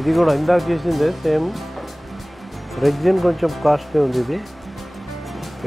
ఇది కూడా ఇందాక చేసిందే సేమ్ రెగ్జిన్ కొంచెం కాస్ట్లీ ఉంది ఇది.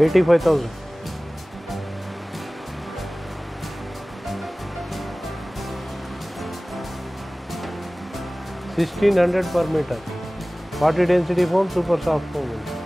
Eighty five thousand sixteen hundred per metre. Forty density foam super soft foam ఉంది.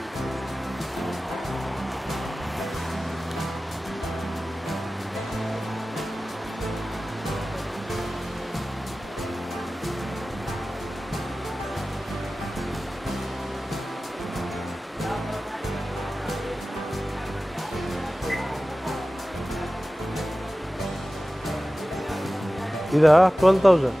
ఇదా ట్వెల్వ్ థౌజండ్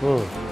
ఇది